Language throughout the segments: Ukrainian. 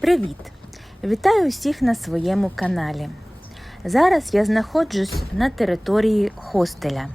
Привіт! Вітаю усіх на своєму каналі. Зараз я знаходжусь на території хостеля.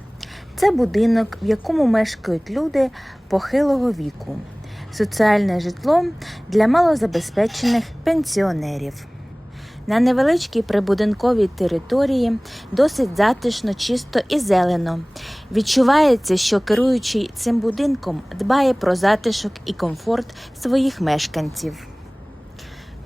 Це будинок, в якому мешкають люди похилого віку, соціальне житло для малозабезпечених пенсіонерів. На невеличкій прибудинковій території досить затишно, чисто і зелено. Відчувається, що керуючий цим будинком дбає про затишок і комфорт своїх мешканців.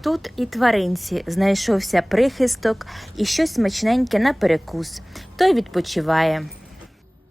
Тут і тваринці знайшовся прихисток і щось смачненьке на перекус. Той відпочиває.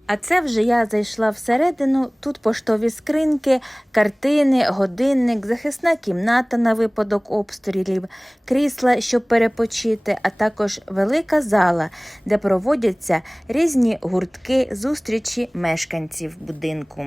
А це вже я зайшла всередину. Тут поштові скриньки, картини, годинник, захисна кімната на випадок обстрілів, крісла, щоб перепочити, а також велика зала, де проводяться різні гуртки зустрічі мешканців будинку.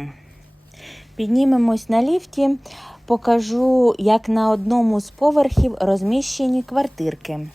Піднімемось на ліфті, покажу, як на одному з поверхів розміщені квартирки.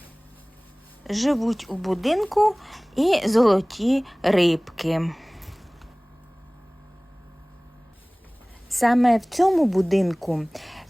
Живуть у будинку і золоті рибки. Саме в цьому будинку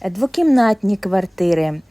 двокімнатні квартири,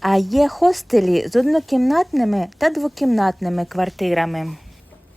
а є хостелі з однокімнатними та двокімнатними квартирами.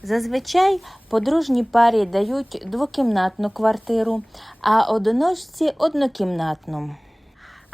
Зазвичай подружній парі дають двокімнатну квартиру, а одиночці однокімнатну.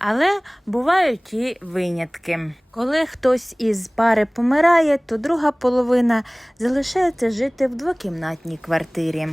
Але бувають і винятки. Коли хтось із пари помирає, то друга половина залишається жити в двокімнатній квартирі.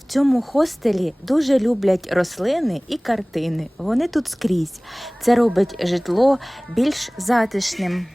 В цьому хостелі дуже люблять рослини і картини. Вони тут скрізь. Це робить житло більш затишним.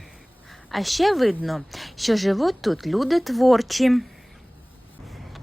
А ще видно, що живуть тут люди творчі.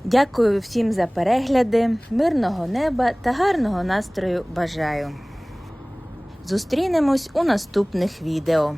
Дякую всім за перегляди, мирного неба та гарного настрою бажаю. Зустрінемось у наступних відео.